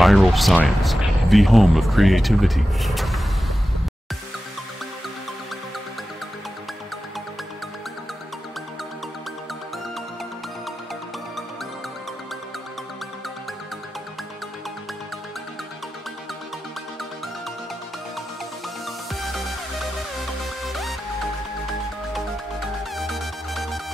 Viral Science, the home of creativity.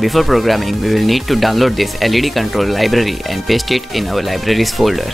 Before programming, we will need to download this LED control library and paste it in our libraries folder.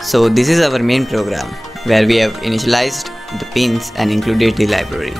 So this is our main program where we have initialized the pins and included the library.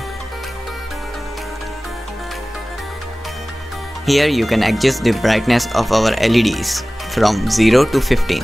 Here you can adjust the brightness of our LEDs from 0 to 15.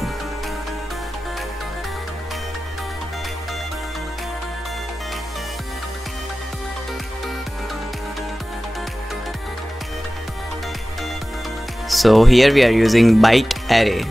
So here we are using byte array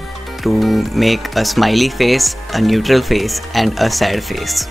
to make a smiley face, a neutral face and a sad face.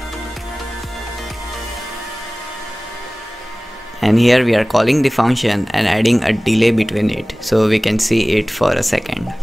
And here we are calling the function and adding a delay between it so we can see it for a second.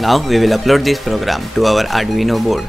Now we will upload this program to our Arduino board.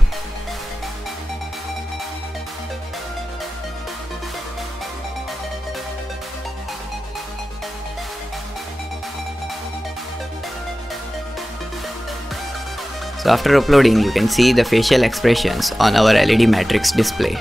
So after uploading you can see the facial expressions on our LED matrix display.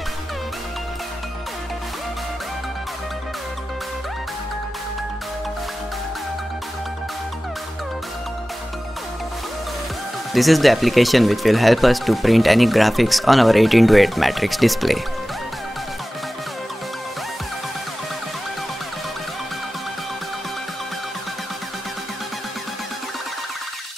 This is the application which will help us to print any graphics on our 18 to 8 matrix display.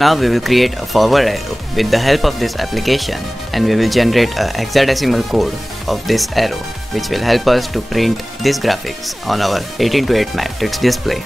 Now we will create a forward arrow with the help of this application and we will generate a hexadecimal code of this arrow which will help us to print these graphics on our 18 to 8 matrix display.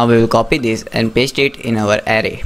Now we will copy this and paste it in our array.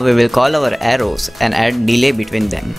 We will call our arrows and add delay between them.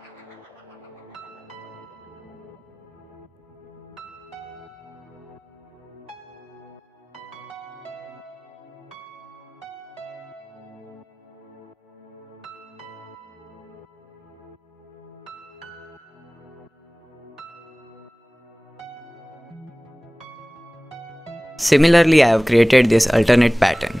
Similarly, I have created this alternate pattern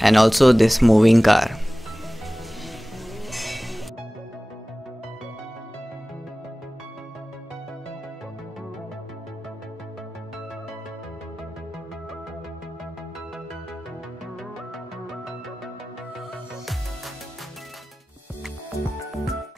and also this moving car.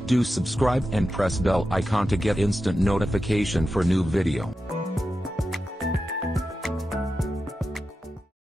Do subscribe and press bell icon to get instant notification for new video.